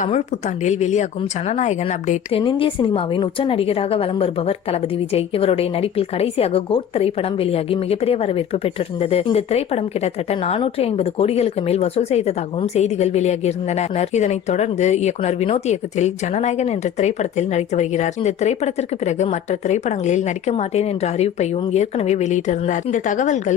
தமிழ் புத்தாண்டில் வெளியாகும் ஜனநாயகன் அப்டேட். தென்னிந்திய சினிமாவின் உச்ச நடிகராக வலம் வருபவர் தளபதி விஜய். இவருடைய நடிப்பில் கடைசியாக கோட் திரைப்படம் வெளியாகி மிகப்பெரிய வரவேற்பு பெற்றிருந்தது. இந்த திரைப்படம் கிட்டத்தட்ட நானூற்றி ஐம்பது கோடிகளுக்கு மேல் வசூல் செய்ததாகவும் செய்திகள் வெளியாகியிருந்தன. இதனைத் தொடர்ந்து இயக்குனர் வினோத் இயக்கத்தில் ஜனநாயகன் என்ற திரைப்படத்தில் நடித்து வருகிறார். இந்த திரைப்படத்திற்கு பிறகு மற்ற திரைப்படங்களில் நடிக்க மாட்டேன் என்ற அறிவிப்பையும் ஏற்கனவே வெளியிட்டிருந்தார். இந்த தகவல்கள்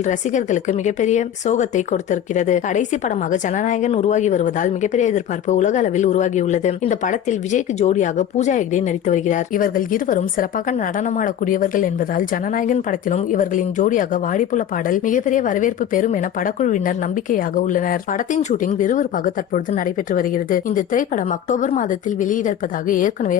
ரசிகர்களுக்கு மிகப்பெரிய சோகத்தை கொடுத்திருக்கிறது. கடைசி படமாக ஜனநாயகன் உருவாகி வருவதால் மிகப்பெரிய எதிர்பார்ப்பு உலக அளவில் உருவாகியுள்ளது இந்த படத்தில் விஜய்க்கு ஜோடியாக பூஜா ஹெக்டே நடித்து வருகிறார். இவர்கள் இருவரும் சிறப்பாக நடனமாடக்கூடியவர்கள் என்பதால் ஜனநாயகன் படத்திலும் இவர்களின் ஜோடியாக வாடிப்புள்ள பாடல் மிகப்பெரிய வரவேற்பு பெறும் என படக்குழுவினர் நம்பிக்கையாக உள்ளனர். படத்தின் ஷூட்டிங் விறுவிறுப்பாக தற்பொழுது நடைபெற்று வருகிறது. இந்த திரைப்படம் அக்டோபர் மாதத்தில் வெளியிடப்பதாக ஏற்கனவே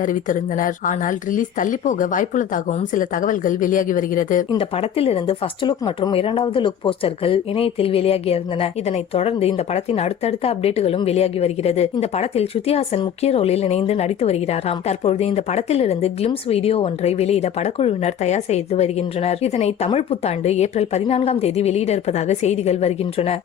அறிவித்திருந்தனர். ஆனால் ரிலீஸ் தள்ளி போக வாய்ப்புள்ளதாகவும் சில தகவல்கள் வெளியாகி வருகிறது. இந்த படத்தில் இருந்து ஃபர்ஸ்ட் லுக் மற்றும் இரண்டாவது லுக் போஸ்டர்கள் இணையத்தில் வெளியாகி இருந்தன. இதனைத் தொடர்ந்து இந்த படத்தின் அடுத்தடுத்த அப்டேட்டுகளும் வெளியாகி வருகிறது. இந்த படத்தில் ஸ்ருதிஹாசன் கமல்ஹாசன் முக்கிய ரோலில் இணைந்து நடித்து வருகிறாராம். தற்பொழுது இந்த படத்திலிருந்து கிளிம்ஸ் வீடியோ ஒன்றை வெளியிட படக்குழுவினர் தயார் செய்து வருகின்றனர். இதனை தமிழ் புத்தாண்டு ஏப்ரல் பதினான்காம் தேதி வெளியிட இருப்பதாக செய்திகள் வருகின்றன.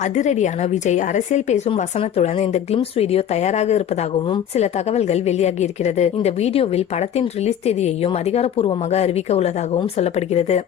அதிரடியான விஜய் அரசியல் பேசும் வசனத்துடன் இந்த கிளிம்ஸ் வீடியோ தயாராக இருப்பதாகவும் சில தகவல்கள் வெளியாகி இருக்கிறது. இந்த வீடியோவில் படத்தின் ரிலீஸ் தேதியையும் அதிகாரப்பூர்வமாக அறிவிக்க உள்ளதாகவும் சொல்லப்படுகிறது.